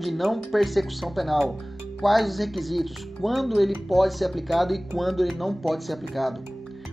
De não persecução penal. Quais os requisitos? Quando ele pode ser aplicado e quando ele não pode ser aplicado?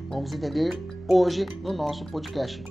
Vamos entender hoje no nosso podcast.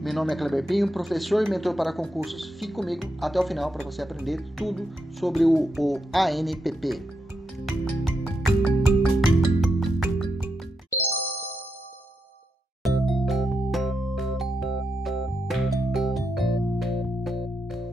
Meu nome é Kleber Pinho, professor e mentor para concursos. Fique comigo até o final para você aprender tudo sobre o, o ANPP.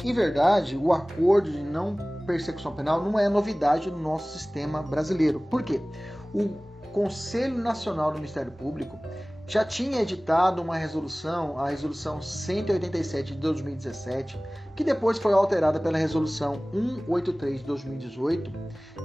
Em verdade, o acordo de não persecução penal não é novidade no nosso sistema brasileiro. Por quê? O Conselho Nacional do Ministério Público já tinha editado uma resolução, a resolução 187 de 2017, que depois foi alterada pela resolução 183 de 2018,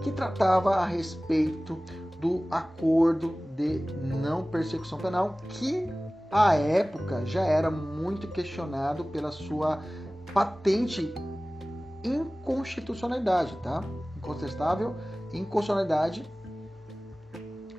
que tratava a respeito do acordo de não persecução penal, que à época já era muito questionado pela sua patente inconstitucionalidade, tá? Incontestável inconstitucionalidade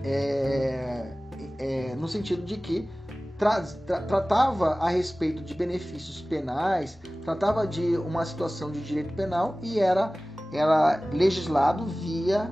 é, é, no sentido de que tra tra tratava a respeito de benefícios penais, tratava de uma situação de direito penal e era, era legislado via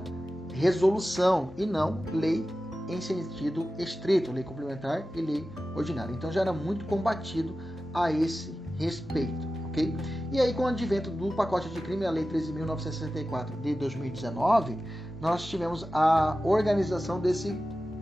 resolução e não lei em sentido estrito, lei complementar e lei ordinária. Então já era muito combatido a esse respeito. Ok? E aí, com o advento do pacote de crime, a Lei 13.964 de 2019, nós tivemos a organização desse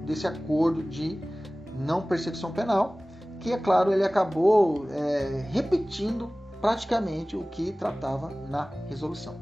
desse acordo de não persecução penal, que é claro ele acabou é, repetindo praticamente o que tratava na resolução.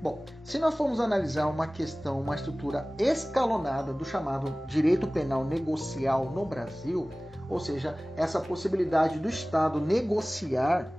Bom, se nós formos analisar uma questão, uma estrutura escalonada do chamado direito penal negocial no Brasil, ou seja, essa possibilidade do Estado negociar,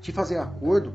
de fazer acordo,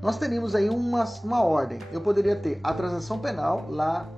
nós teríamos aí uma, uma ordem. Eu poderia ter a transação penal lá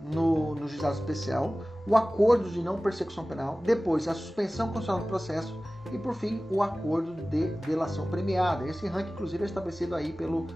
no, no juizado especial, o acordo de não persecução penal, depois a suspensão constitucional do processo e, por fim, o acordo de delação premiada. Esse ranking, inclusive, é estabelecido aí pelo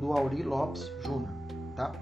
do Auri Lopes Júnior. Tá?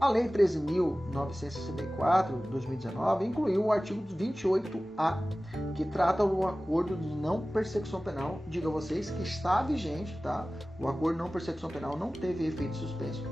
A Lei 13.964, de 2019, incluiu o artigo 28A, que trata o acordo de não persecução penal. Diga a vocês que está vigente, tá? O acordo de não persecução penal não teve efeito suspenso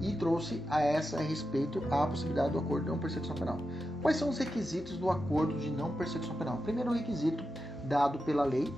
e trouxe a essa a respeito a possibilidade do acordo de não persecução penal. Quais são os requisitos do acordo de não persecução penal? Primeiro requisito dado pela lei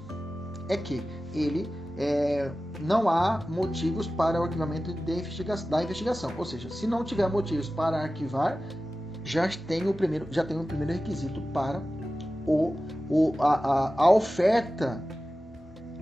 é que ele é, não há motivos para o arquivamento investiga da investigação. Ou seja, se não tiver motivos para arquivar, já tem o primeiro, já tem o primeiro requisito para o, o a, a, a oferta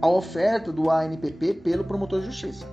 a oferta do ANPP pelo promotor de justiça.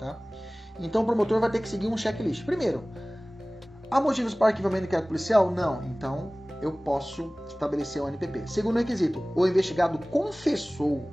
Tá? Então o promotor vai ter que seguir um checklist. Primeiro, há motivos para arquivamento de inquérito policial? Não. Então eu posso estabelecer o NPP. Segundo requisito, o investigado confessou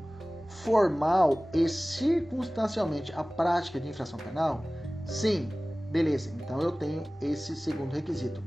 formal e circunstancialmente a prática de infração penal? Sim. Beleza. Então eu tenho esse segundo requisito.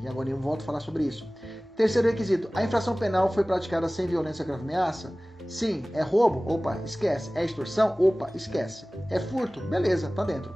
E agora eu volto a falar sobre isso. Terceiro requisito: a infração penal foi praticada sem violência, grave ameaça? Sim. É roubo? Opa, esquece. É extorsão? Opa, esquece. É furto? Beleza, tá dentro.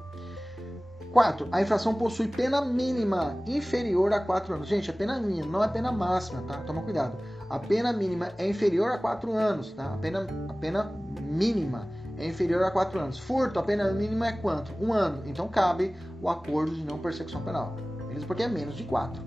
4. A infração possui pena mínima inferior a 4 anos. Gente, a pena mínima, não é pena máxima, tá? Toma cuidado. A pena mínima é inferior a 4 anos, tá? A pena, a pena mínima é inferior a 4 anos. Furto, a pena mínima é quanto? Um ano. Então cabe o acordo de não persecução penal. Beleza? Porque é menos de 4.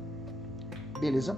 Beleza?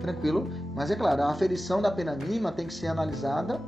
Tranquilo? Mas é claro, a aferição da pena mínima tem que ser analisada.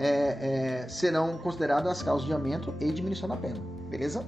É, é, serão consideradas as causas de aumento e diminuição da pena. Beleza?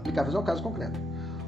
Aplicáveis ao caso concreto.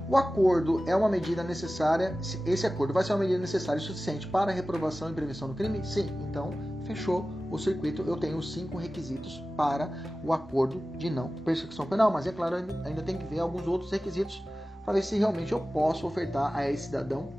O acordo é uma medida necessária. Esse acordo vai ser uma medida necessária e suficiente para a reprovação e prevenção do crime? Sim. Então, fechou o circuito. Eu tenho cinco requisitos para o acordo de não persecução penal. Mas é claro, ainda tem que ver alguns outros requisitos para ver se realmente eu posso ofertar a esse cidadão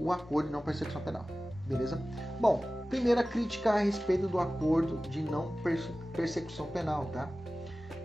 o acordo de não persecução penal. Beleza? Bom, primeira crítica a respeito do acordo de não persecução penal, tá?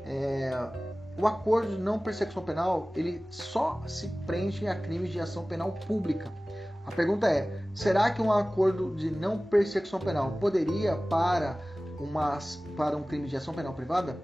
É, o acordo de não persecução penal ele só se prende a crimes de ação penal pública. A pergunta é: será que um acordo de não persecução penal poderia para uma para um crime de ação penal privada?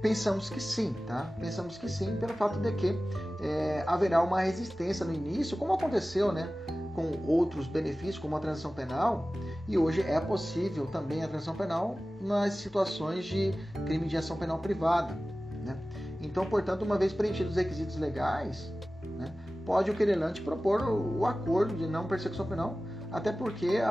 Pensamos que sim, tá? Pensamos que sim, pelo fato de que é, haverá uma resistência no início, como aconteceu, né, com outros benefícios, como a transição penal, e hoje é possível também a transição penal nas situações de crime de ação penal privada. Né? Então, portanto, uma vez preenchidos os requisitos legais, né, pode o querelante propor o acordo de não persecução penal, até porque a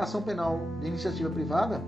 ação penal de iniciativa privada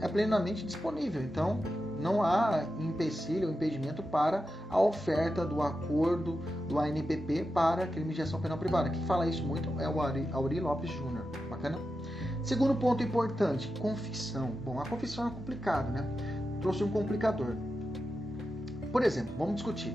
é plenamente disponível. Então, não há empecilho impedimento para a oferta do acordo do ANPP para crime de ação penal privada. Quem fala isso muito é o Auri Lopes Júnior. Bacana? Segundo ponto importante, confissão. Bom, a confissão é complicado, né? Trouxe um complicador. Por exemplo, vamos discutir.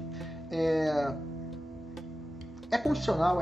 É, é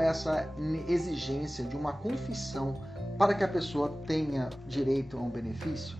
essa exigência de uma confissão para que a pessoa tenha direito a um benefício?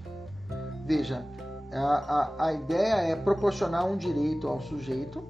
Veja, a, a, a ideia é proporcionar um direito ao sujeito,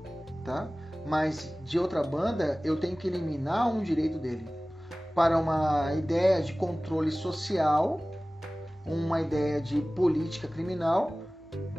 tá? mas de outra banda eu tenho que eliminar um direito dele para uma ideia de controle social, uma ideia de política criminal,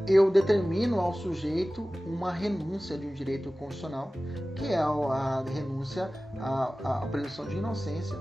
eu determino ao sujeito uma renúncia de um direito constitucional, que é a renúncia à, à presunção de inocência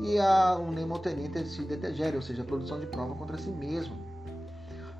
e a um tenente se detegere, ou seja, a produção de prova contra si mesmo.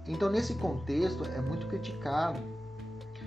Então, nesse contexto, é muito criticado.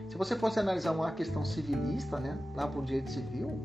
Se você fosse analisar uma questão civilista, né, lá para o direito civil,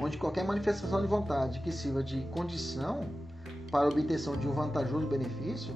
onde qualquer manifestação de vontade que sirva de condição para a obtenção de um vantajoso benefício,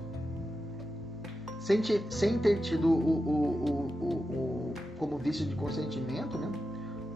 sem, sem ter tido o, o, o, o, como vício de consentimento, né,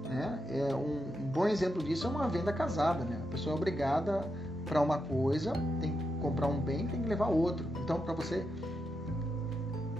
né, é um, um bom exemplo disso é uma venda casada. Né? A pessoa é obrigada para uma coisa, tem que comprar um bem, tem que levar outro. Então, para você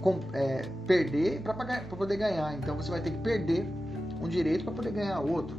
com, é, perder para poder ganhar. Então você vai ter que perder um direito para poder ganhar outro.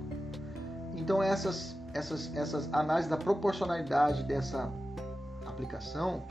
Então essas, essas, essas análises da proporcionalidade dessa aplicação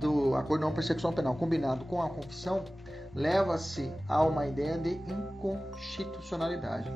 do acordo não persecução penal combinado com a confissão leva-se a uma ideia de inconstitucionalidade.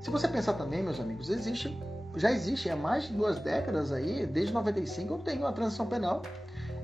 Se você pensar também, meus amigos, existe, já existe há mais de duas décadas aí, desde 95 eu tenho a transição penal,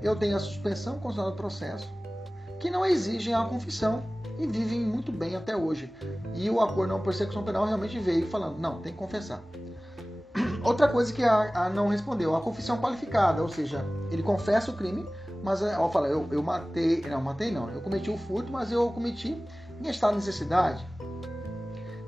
eu tenho a suspensão constitucional do processo, que não exigem a confissão e vivem muito bem até hoje. E o acordo não persecução penal realmente veio falando, não, tem que confessar. Outra coisa que a, a não respondeu, a confissão qualificada, ou seja, ele confessa o crime, mas ó, fala, eu, eu matei, não, matei não, eu cometi o furto, mas eu cometi em estado de necessidade.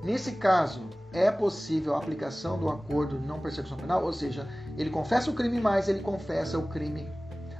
Nesse caso, é possível a aplicação do acordo de não persecução penal, ou seja, ele confessa o crime, mas ele confessa o crime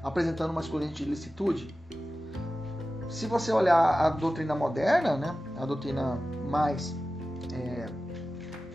apresentando uma excludente de ilicitude se você olhar a doutrina moderna, né, a doutrina mais é,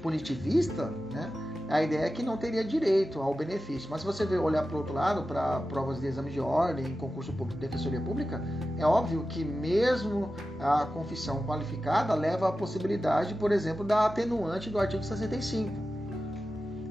punitivista, né, a ideia é que não teria direito ao benefício. Mas se você olhar para o outro lado, para provas de exame de ordem, concurso público de defensoria pública, é óbvio que mesmo a confissão qualificada leva à possibilidade, por exemplo, da atenuante do artigo 65.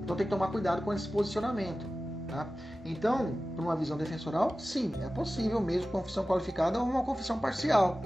Então tem que tomar cuidado com esse posicionamento. Tá? Então, para uma visão defensoral, sim, é possível mesmo confissão qualificada ou uma confissão parcial,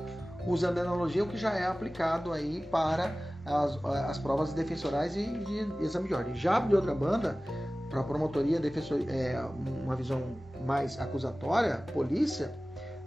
usando a analogia o que já é aplicado aí para as, as provas defensorais e de exame de ordem. Já de outra banda, para a promotoria, defensor, é, uma visão mais acusatória, polícia,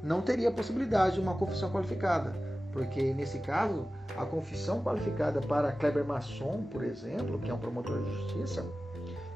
não teria possibilidade de uma confissão qualificada, porque nesse caso, a confissão qualificada para Kleber Masson, por exemplo, que é um promotor de justiça,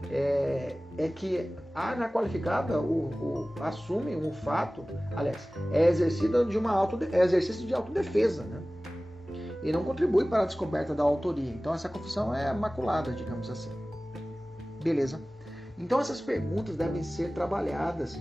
é, é que a na qualificada o, o, assume um fato, aliás, é exercida de uma auto, é exercício de autodefesa, né? E não contribui para a descoberta da autoria. Então essa confissão é maculada, digamos assim. Beleza? Então essas perguntas devem ser trabalhadas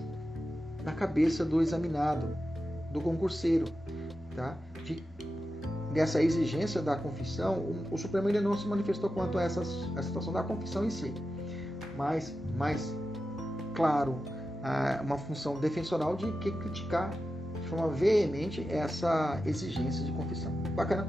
na cabeça do examinado, do concurseiro, tá? De dessa exigência da confissão, o, o Supremo ainda não se manifestou quanto a essa a situação da confissão em si. Mas, mais claro, uma função defensoral de que criticar de forma veemente essa exigência de confissão. Bacana.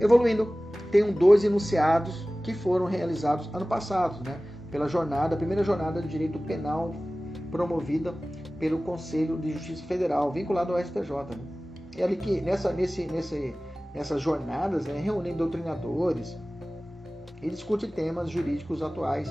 Evoluindo, tem dois enunciados que foram realizados ano passado, né? Pela jornada, a primeira jornada de direito penal promovida pelo Conselho de Justiça Federal, vinculado ao STJ. Né? E ali que nessa, nesse, nesse, nessas jornadas, né, reúnem doutrinadores e discute temas jurídicos atuais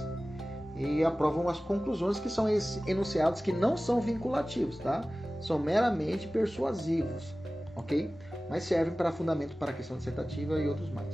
e aprovam as conclusões que são enunciados que não são vinculativos, tá? São meramente persuasivos, ok? Mas servem para fundamento para a questão dissertativa e outros mais.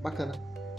Bacana,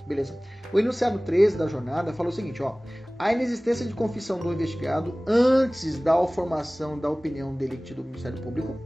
beleza? O enunciado 13 da jornada fala o seguinte, ó. A inexistência de confissão do investigado antes da formação da opinião delictiva do Ministério Público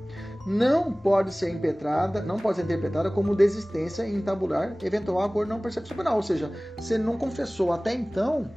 não pode ser impetrada, não pode ser interpretada como desistência em tabular eventual acordo não percepção penal. Ou seja, se ele não confessou até então,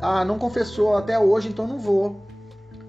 ah, não confessou até hoje, então não vou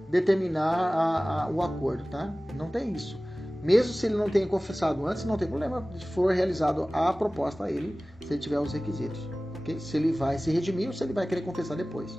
determinar a, a, o acordo, tá? Não tem isso. Mesmo se ele não tenha confessado antes, não tem problema se for realizado a proposta a ele, se ele tiver os requisitos. Okay? Se ele vai se redimir ou se ele vai querer confessar depois.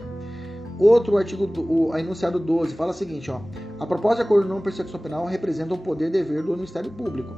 Outro artigo, o enunciado 12, fala o seguinte: ó, a proposta de acordo não persecução penal representa um poder-dever do Ministério Público,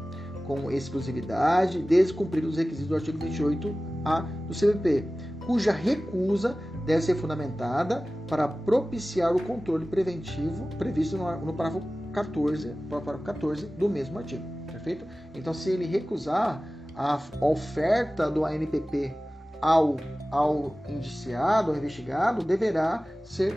com exclusividade, desde cumpridos os requisitos do artigo 28A do CPP, cuja recusa deve ser fundamentada para propiciar o controle preventivo previsto no, no parágrafo 14, parágrafo 14 do mesmo artigo. Perfeito? Então, se ele recusar a oferta do ANPP ao, ao indiciado, ao investigado, deverá ser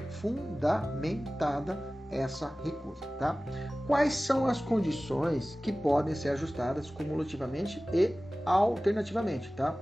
fundamentada essa recusa, tá? Quais são as condições que podem ser ajustadas cumulativamente e alternativamente, tá?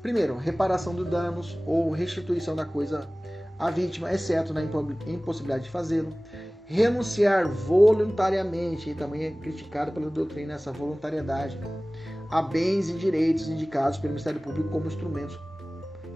Primeiro, reparação dos danos ou restituição da coisa à vítima, exceto na impossibilidade de fazê-lo. Renunciar voluntariamente, e também é criticado pela doutrina essa voluntariedade, a bens e direitos indicados pelo Ministério Público como instrumentos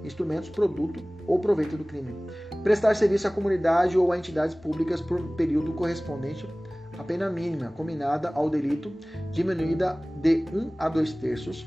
instrumentos, produto ou proveito do crime. Prestar serviço à comunidade ou a entidades públicas por período correspondente à pena mínima combinada ao delito, diminuída de 1 a 2 terços,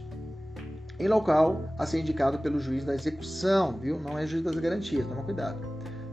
em local a ser indicado pelo juiz da execução, viu? Não é juiz das garantias, toma cuidado.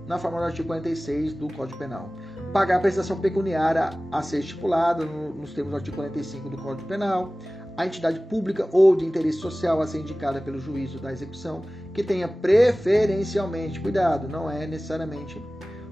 Na forma do artigo 46 do Código Penal. Pagar a prestação pecuniária a ser estipulada nos termos do artigo 45 do Código Penal. A entidade pública ou de interesse social a ser indicada pelo juízo da execução, que tenha preferencialmente, cuidado, não é necessariamente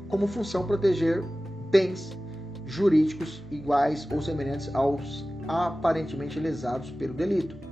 como função proteger bens jurídicos iguais ou semelhantes aos aparentemente lesados pelo delito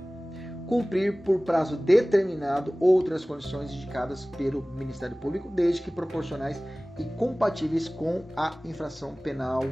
cumprir por prazo determinado outras condições indicadas pelo Ministério Público, desde que proporcionais e compatíveis com a infração penal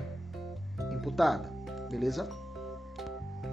imputada. Beleza?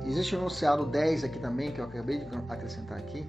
Existe o enunciado 10 aqui também, que eu acabei de acrescentar aqui.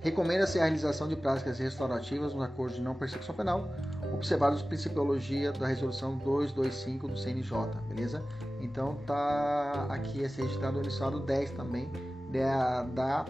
Recomenda-se a realização de práticas restaurativas no acordo de não persecução penal, observados a principiologia da resolução 225 do CNJ, beleza? Então tá aqui esse registrado o enunciado 10 também da, da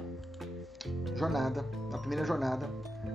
jornada, na primeira jornada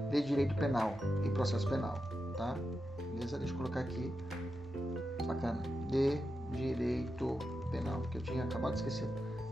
de direito penal e processo penal, tá? Beleza? Deixa eu colocar aqui. Bacana. De direito penal, que eu tinha acabado de esquecer.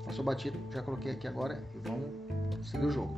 Passou batido, já coloquei aqui agora e vamos seguir o jogo.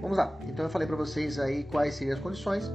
Vamos lá. Então eu falei para vocês aí quais seriam as condições.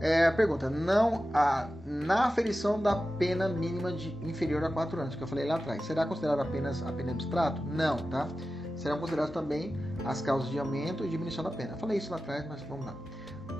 É, pergunta, não a, na aferição da pena mínima de inferior a 4 anos, que eu falei lá atrás, será considerada apenas a pena abstrato? Não, tá? Serão considerados também as causas de aumento e diminuição da pena. Falei isso lá atrás, mas vamos lá.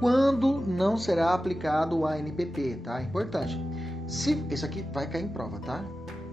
Quando não será aplicado o ANPP, tá? Importante. Se isso aqui vai cair em prova, tá?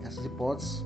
Essas hipóteses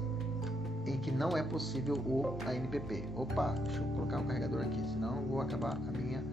em que não é possível o ANPP. Opa, deixa eu colocar um carregador aqui, senão vou acabar a minha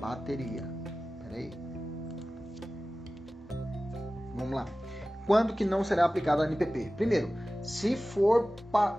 bateria. Pera aí. Vamos lá. Quando que não será aplicado o ANPP? Primeiro, se for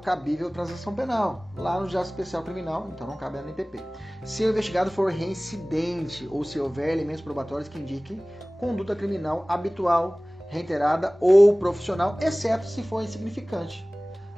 cabível transação penal. Lá no Justiça Especial Criminal, então não cabe a NPP. Se o investigado for reincidente ou se houver elementos probatórios que indiquem conduta criminal habitual, reiterada ou profissional, exceto se for insignificante.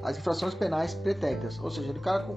As infrações penais pretéritas, ou seja, o cara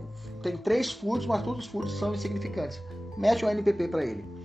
tem três furtos, mas todos os furtos são insignificantes. Mete o NPP para ele.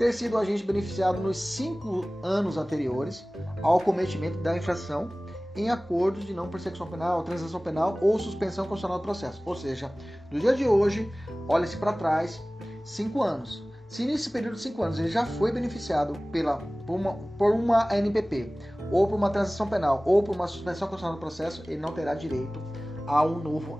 Ter sido agente beneficiado nos cinco anos anteriores ao cometimento da infração em acordos de não persecução penal, transação penal ou suspensão constitucional do processo. Ou seja, do dia de hoje, olha-se para trás, cinco anos. Se nesse período de cinco anos ele já foi beneficiado pela, por, uma, por uma NPP, ou por uma transação penal, ou por uma suspensão constitucional do processo, ele não terá direito a um novo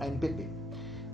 NPP.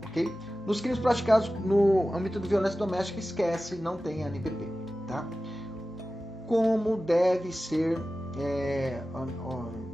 Ok? Nos crimes praticados no âmbito de violência doméstica, esquece, não tem NPP. Tá? Como deve ser é,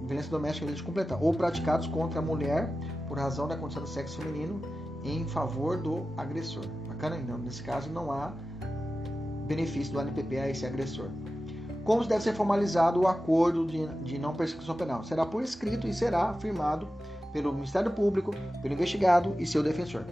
violência doméstica de completar, ou praticados contra a mulher por razão da condição do sexo feminino em favor do agressor. Bacana? Então, nesse caso, não há benefício do ANPP a esse agressor. Como deve ser formalizado o acordo de, de não persecução penal? Será por escrito e será firmado pelo Ministério Público, pelo investigado e seu defensor.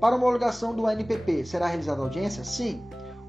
Para homologação do ANPP, será realizada audiência? Sim.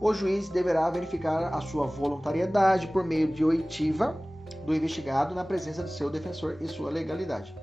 O juiz deverá verificar a sua voluntariedade por meio de oitiva do investigado na presença do seu defensor e sua legalidade.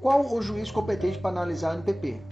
Qual o juiz competente para analisar o NPP?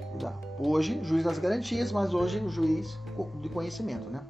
Hoje, juiz das garantias, mas hoje juiz de conhecimento. Né?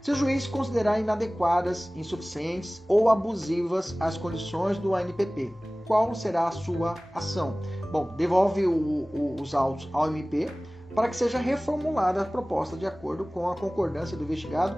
Se o juiz considerar inadequadas, insuficientes ou abusivas as condições do ANPP, qual será a sua ação? Bom, devolve o, o, os autos ao MP para que seja reformulada a proposta de acordo com a concordância do investigado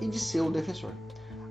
e de seu defensor.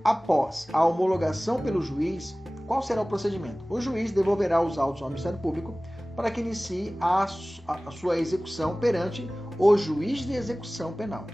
Após a homologação pelo juiz, qual será o procedimento? O juiz devolverá os autos ao Ministério Público para que inicie a, a sua execução perante o juiz de execução penal.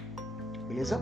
Beleza?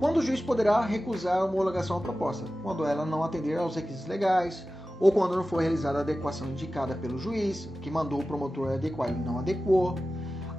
Quando o juiz poderá recusar a homologação à proposta? Quando ela não atender aos requisitos legais ou quando não for realizada a adequação indicada pelo juiz, que mandou o promotor adequar e não adequou.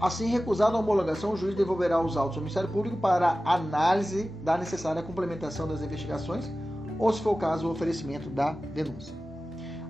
Assim, recusada a homologação, o juiz devolverá os autos ao Ministério Público para análise da necessária complementação das investigações ou, se for o caso, o oferecimento da denúncia.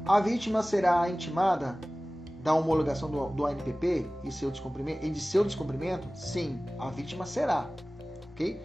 A vítima será intimada da homologação do, do ANPP e, seu descumprimento, e de seu descumprimento? Sim, a vítima será. ok?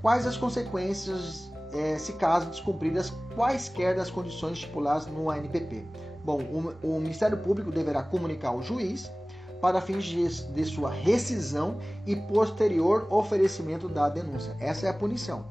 Quais as consequências é, se caso descumpridas quaisquer das condições estipuladas no ANPP? Bom, o, o Ministério Público deverá comunicar ao juiz para fins de, sua rescisão e posterior oferecimento da denúncia. Essa é a punição.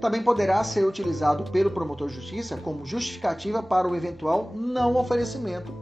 Também poderá ser utilizado pelo promotor de justiça como justificativa para o eventual não oferecimento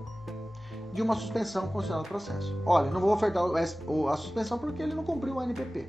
de uma suspensão constitucional do processo. Olha, não vou ofertar a suspensão porque ele não cumpriu o NPP.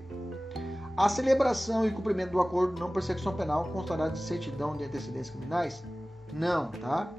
A celebração e cumprimento do acordo não persecução penal constará de certidão de antecedentes criminais? Não, tá?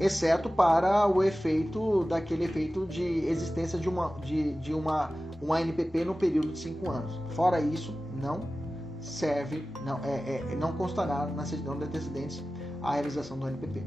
Exceto para o efeito daquele efeito de existência de uma de, de uma um ANPP no período de cinco anos. Fora isso, não serve, não é, é não constará na certidão de antecedentes a realização do ANPP.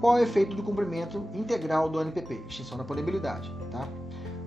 Qual é o efeito do cumprimento integral do ANPP? Extinção da punibilidade, tá?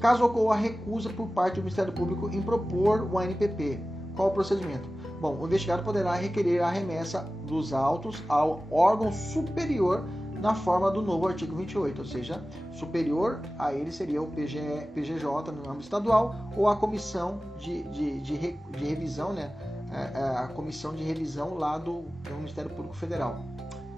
Caso ocorra recusa por parte do Ministério Público em propor o ANPP, qual o procedimento? Bom, o investigado poderá requerer a remessa dos autos ao órgão superior na forma do novo artigo 28, ou seja, superior a ele seria o PG, PGJ no âmbito estadual ou a comissão de, de, de, de revisão, né? É, é, a comissão de revisão lá do, do Ministério Público Federal.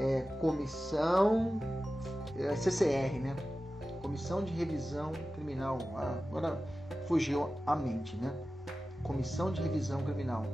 É, comissão é, CCR, né? Comissão de Revisão Criminal. Agora fugiu a mente, né? Comissão de Revisão Criminal.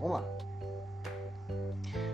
Vamos lá.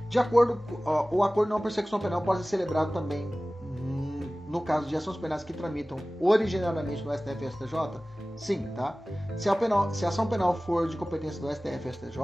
De acordo, ó, o acordo não persecução penal pode ser celebrado também hum, no caso de ações penais que tramitam originariamente no STF e STJ? Sim, tá? Se a, penal, se a ação penal for de competência do STF e STJ,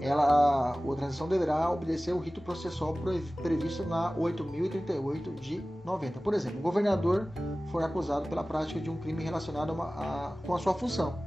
ela, a transição deverá obedecer o rito processual previsto na 8.038 de 90. Por exemplo, o governador for acusado pela prática de um crime relacionado a uma, a, com a sua função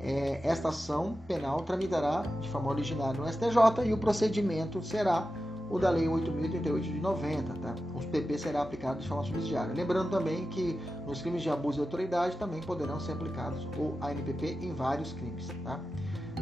é, esta ação penal tramitará de forma originária no STJ e o procedimento será o da Lei 8.038 de 90, tá? Os PP será aplicado de forma subsidiária. Lembrando também que nos crimes de abuso de autoridade também poderão ser aplicados o ANPP em vários crimes, tá?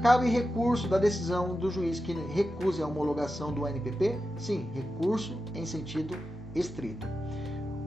Cabe recurso da decisão do juiz que recuse a homologação do ANPP? Sim, recurso em sentido estrito.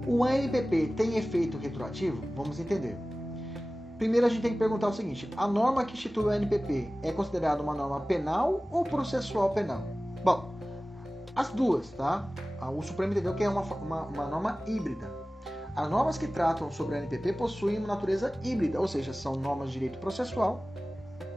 O ANPP tem efeito retroativo? Vamos entender. Primeiro a gente tem que perguntar o seguinte: a norma que institui o NPP é considerada uma norma penal ou processual penal? Bom, as duas, tá? O Supremo entendeu que é uma, uma, uma norma híbrida. As normas que tratam sobre o NPP possuem uma natureza híbrida, ou seja, são normas de direito processual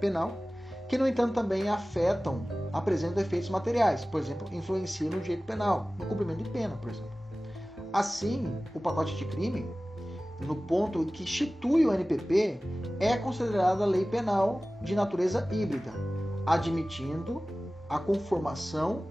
penal, que no entanto também afetam apresentam efeitos materiais, por exemplo, influenciam no direito penal, no cumprimento de pena, por exemplo. Assim, o pacote de crime, no ponto que institui o NPP, é considerada lei penal de natureza híbrida, admitindo a conformação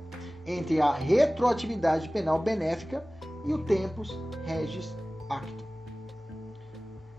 entre a retroatividade penal benéfica e o tempus regis acto.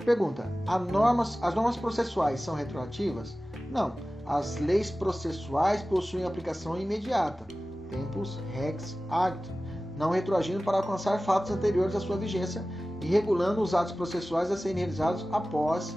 Pergunta: normas, as normas processuais são retroativas? Não. As leis processuais possuem aplicação imediata, tempus rex acto, não retroagindo para alcançar fatos anteriores à sua vigência e regulando os atos processuais a serem realizados após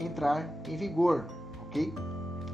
entrar em vigor. Ok?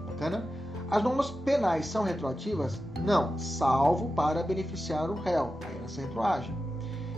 Bacana? As normas penais são retroativas? Não, salvo para beneficiar o réu. Aí elas retroagem.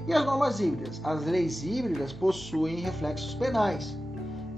E as normas híbridas? As leis híbridas possuem reflexos penais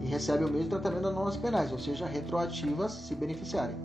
e recebem o mesmo tratamento das normas penais, ou seja, retroativas se beneficiarem.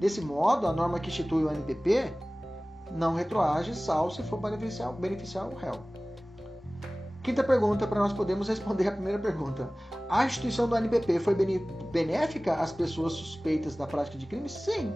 Desse modo, a norma que institui o NPP não retroage, salvo se for beneficiar, beneficiar o réu. Quinta pergunta, para nós podermos responder a primeira pergunta. A instituição do NPP foi benéfica às pessoas suspeitas da prática de crime? Sim.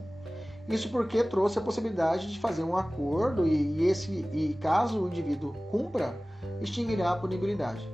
Isso porque trouxe a possibilidade de fazer um acordo e, esse, e caso o indivíduo cumpra, extinguirá a punibilidade.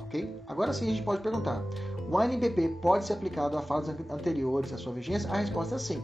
Ok? Agora sim a gente pode perguntar: o ANPP pode ser aplicado a fatos anteriores à sua vigência? A resposta é sim,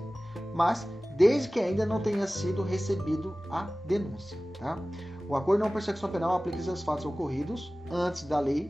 mas desde que ainda não tenha sido recebido a denúncia. Tá? O acordo de não persecução penal aplica-se aos fatos ocorridos antes da lei,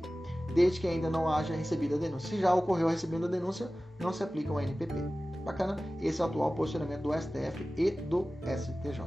desde que ainda não haja recebido a denúncia. Se já ocorreu recebendo a denúncia, não se aplica o NPP. Bacana? Esse é o atual posicionamento do STF e do STJ.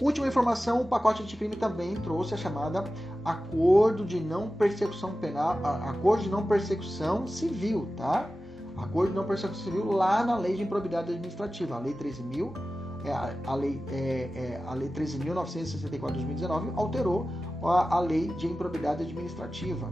Última informação, o pacote anticrime também trouxe a chamada acordo de não persecução penal, acordo de não persecução civil, tá? Acordo de não persecução civil lá na lei de improbidade administrativa, a lei 13.000 é, a, lei, é, é, a lei 13.964 de 2019 alterou a, a, lei de improbidade administrativa.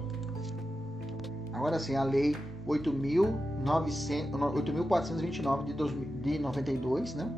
Agora sim, a lei 8.429 de, de 92, né?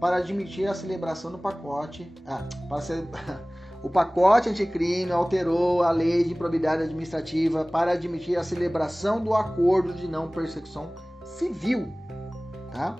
Para admitir a celebração do pacote. Ah, para ser, o pacote anticrime alterou a lei de improbidade administrativa para admitir a celebração do acordo de não persecução civil. Tá?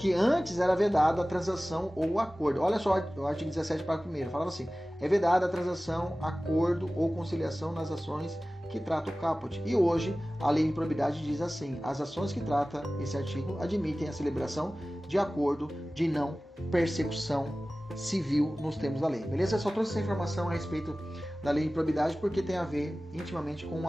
Que antes era vedada a transação ou o acordo. Olha só o artigo 17, parágrafo 1 falava assim: é vedada a transação, acordo ou conciliação nas ações que trata o caput. E hoje a lei de improbidade diz assim: as ações que trata esse artigo admitem a celebração de acordo de não persecução civil nos termos da lei. Beleza? Eu só trouxe essa informação a respeito da lei de improbidade porque tem a ver intimamente com um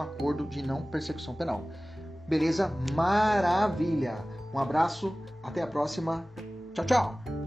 acordo de não persecução penal. Beleza? Maravilha! Um abraço, até a próxima. Tchau, tchau!